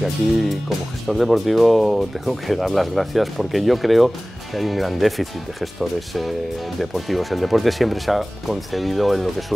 y aquí como gestor deportivo tengo que dar las gracias porque yo creo que hay un gran déficit de gestores eh, deportivos. El deporte siempre se ha concebido en lo que es,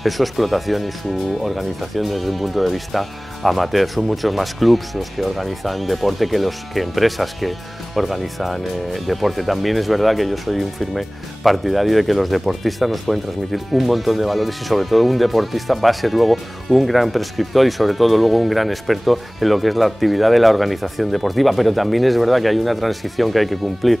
es su explotación y su organización desde un punto de vista amateur. Son muchos más clubes los que organizan deporte que, los, que empresas que organizan eh, deporte. También es verdad que yo soy un firme partidario de que los deportistas nos pueden transmitir un montón de valores y sobre todo un deportista va a ser luego un gran prescriptor y sobre todo luego un gran experto en lo que es la actividad de la organización deportiva. Pero también es verdad que hay una transición que hay que cumplir.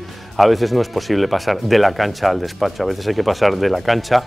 A veces no es posible pasar de la cancha al despacho, a veces hay que pasar de la cancha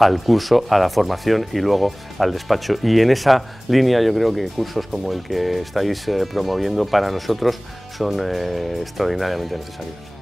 al curso, a la formación y luego al despacho. Y en esa línea yo creo que cursos como el que estáis eh, promoviendo para nosotros son eh, extraordinariamente necesarios.